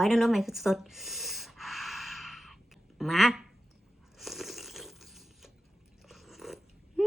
อยนางรมใหม่สดๆมาอื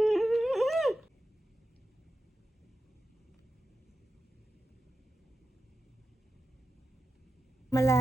มาไร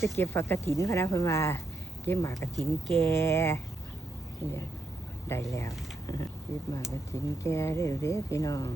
จะเก็บฝักกระถินพนะเพิ่นมาเก็บหมากกระถินแกเนี่ยได้แล้วเก็บหมากกระถินแกเด้อเด้อพี่น้อง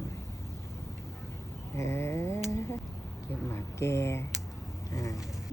เออ หมาแก่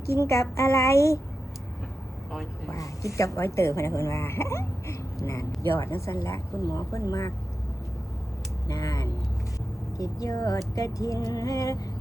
กินกับอะไรว่ากินกับอ้อยเต๋อพะนะเพิ่นว่านั่นยอดนั่นสั่นละคุณหมอเพิ่นมากนั่นกินยอดกระถิน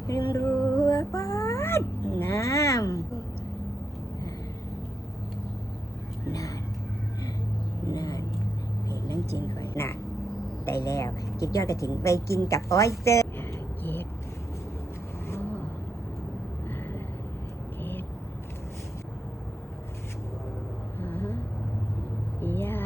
ริมรัวบ้านงามนั่นนั่นเห็นนั่งจริงคอยนั่นได้แล้วกินยอดกระถินไปกินกับอ้อยเต๋อเก็บโอ้เก็บอ่าฮะย่า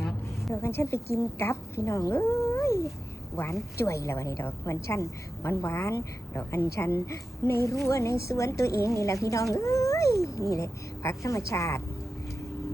นับ ดอ กอัญชันไปกินกับพี่น้องเอ้ยหวานจ่วยแล้ววันนี้ดอกอัญชันหวานหวานดอกอัญชันในรั้วในสวนตัวเองนี่แหละพี่น้องเอ้ยนี่เลยผักธรรมชาติ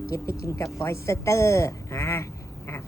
เก็บไปกินกับออยสเตอร์อ่า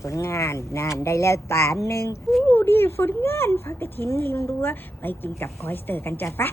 ผลงานนานได้แล้วตานหนึ่งอู้ดีผลงานผักกระถินริมรั้วไปกินกับออยสเตอร์กันจ้ะปะ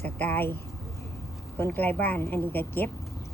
สไตล์คนไกลบ้านอันนี้ก็เก็บ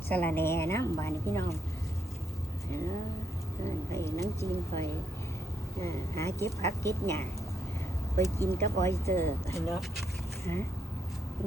สละแหน่นะบ้านนี้พี่น้อง อ่าเอิ้นไปนั่งจีนไปอ่าหาเก็บผักเก็บหญ้าไปกินกับออยเจอร์นับฮะ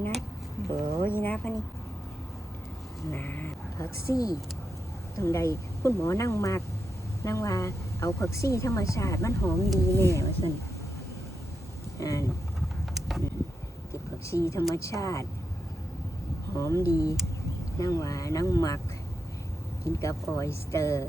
นัดโอ้ยนะพะนี่นาผักซี่ตรงใดคุณหมอนั่งมากนั่งว่าเอาผักซี่ธรรมชาติมันหอมดีแน่ว่าสันอ่านอืมเก็บผักซี่ธรรมชาติ หอมดี นั่งว่านั่งหมัก กินกับออยสเตอร์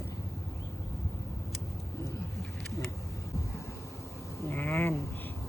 นั่น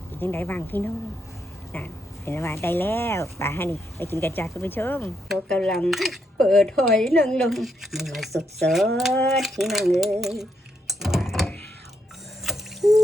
เป็นยังไงบ้างพี่น้องนั่นเป็นว่าได้แล้วป่าฮะนี่ไปกินกันจ้าคุณผู้ชมเรากำลังเปิดหอยนางรมมันมาสดสดๆพี่น้องเอ้ยว้าวอู้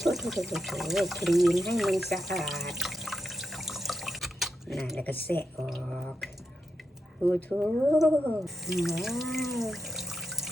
โถโถโถโถโถคลีนให้มันสะอาดนั่นแล้วก็แสะออกโอ้โถว้าว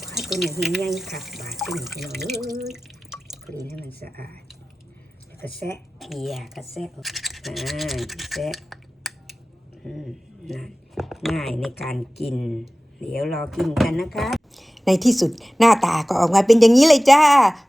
ผ้าตัวหนี้ใหญ่ขับบาดขึ้นพี่น้องเอ้ยคลีนให้มันสะอาด แล้วก็แซะเกลี่ยก็แซะออกอ่าแซะอืมนั่นง่ายในการกิน เดี๋ยวรอกินกันนะครับในที่สุดหน้าตาก็ออกมาเป็นอย่างนี้เลยจ้า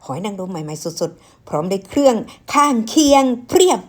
หอยนางรมใหม่ๆสดๆ พร้อมด้วยเครื่องข้างเคียงเพียบ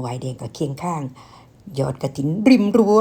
ไวน์แดงกับเคียงข้าง ยอดกระถินริมรั้ว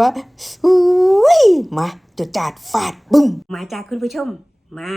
อุ้ยมาจุดจาดฟาดบึ้มมาจากคุณผู้ชม มา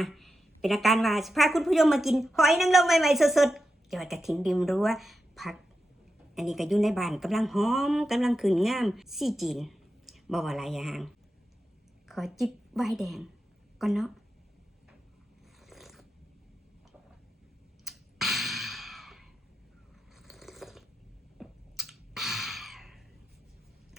เป็นอาการว่าพาคุณผู้ชมมากินหอยนางรมใหม่ๆสดๆ จอดกระถิ่นริมรั้วผัก อันนี้ก็อยู่ในบ้านกำลังหอมกำลังขึ้นงามซี่จีนบอกว่าหลายอย่าง ขอจิบไวน์แดงก่อนเนาะ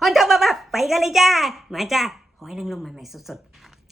ฮอนทอบับบับไปกันเลยจ้า มาจ้าหอยนางรมใหม่ๆสด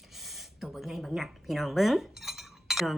ๆ ตัวเบิ่งไงบางหยักพี่น้องเบิ่งน้อง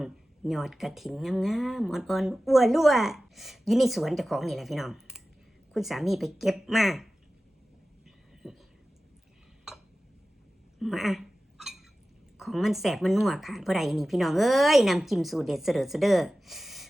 ยอดกระถิ่นงามๆอ่อนๆอ้วนรั่วอยู่ในสวนเจ้าของนี่แหละพี่น้อง คุณสามีไปเก็บมา มา ของมันแสบมันนัวขาดเพราะใดนี่พี่น้องเอ้ยนำจิ้มสูตรเด็ดเสดอเสดอ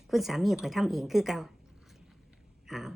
คุณสามีคอยทำเองคือเก่าอ้าว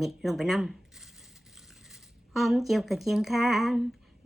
มิดลงไปน้ำหอมเจียวกระเทียมข้าง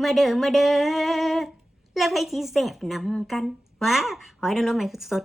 มาเด้อมาเด้อ แล้วให้สีแสบนำกันว้าหอยนางรมใหม่สด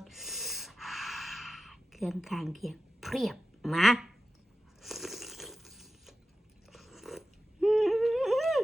เครื่องข้างเคียงเพียบมาอืม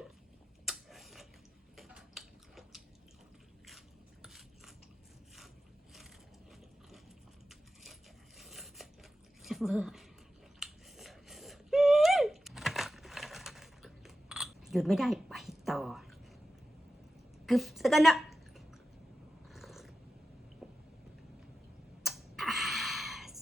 แซ่บเวอร์อืมหยุดไม่ได้ไป ต่อกึบสักนะ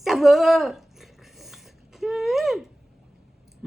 สบ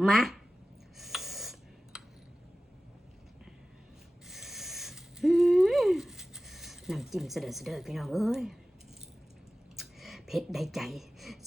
มาน้ำจิ้มเสดอเสดอพี่น้องเอ้ยเผ็ดได้ใจ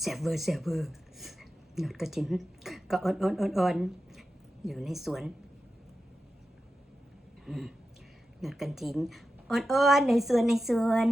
แซ่บเวอร์แซ่บเวอร์หนวดกระจินก็อ่อนอ่อนอ่อนอ่อนอยู่ในสวน อืม นัดกันจริงอ่อนๆในสวนในสวน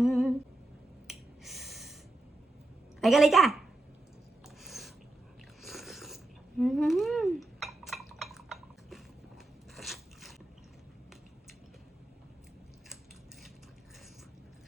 ไปกันเลยจ้ะอืม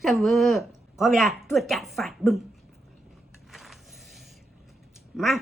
แซ่บเวอร์ขอเวลาตรวจจัดฝาดบึ้มมา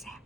แซ่บ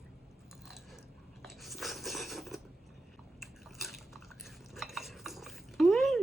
อืม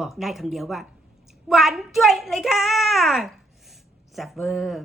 บอกได้คำเดียวว่า หวานจ้วยเลยค่ะแซ่บเวอร์